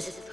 sisters.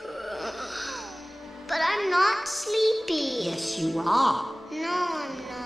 But I'm not sleepy. Yes, you are. No, I'm not.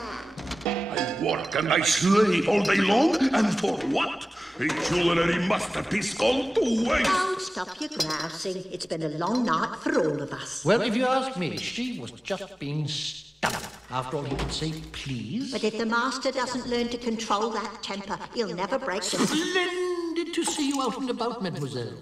I work and I slave all day long, and for what? A culinary masterpiece gone to waste. Oh, stop your grousing. It's been a long night for all of us. Well, if you ask me, she was just being stubborn. After all, he could say please. But if the master doesn't learn to control that temper, he'll never break the... Splendid to see you out and about, mademoiselle.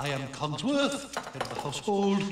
I am Cogsworth, head of the household.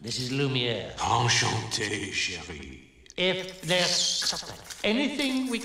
This is Lumiere. Enchanté, chérie. If there's anything we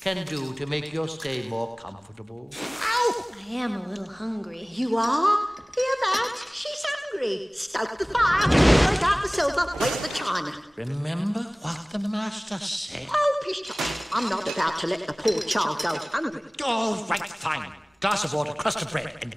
can do to make your stay more comfortable. Ow! I am a little hungry. You are? Hear that? She's hungry. Stoke the fire. Break out the silver. Wait the china. Remember what the master said. Oh, pish. I'm not about to let the poor child go hungry. All right, fine. Glass of water, crust of bread, and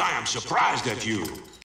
I am surprised at you.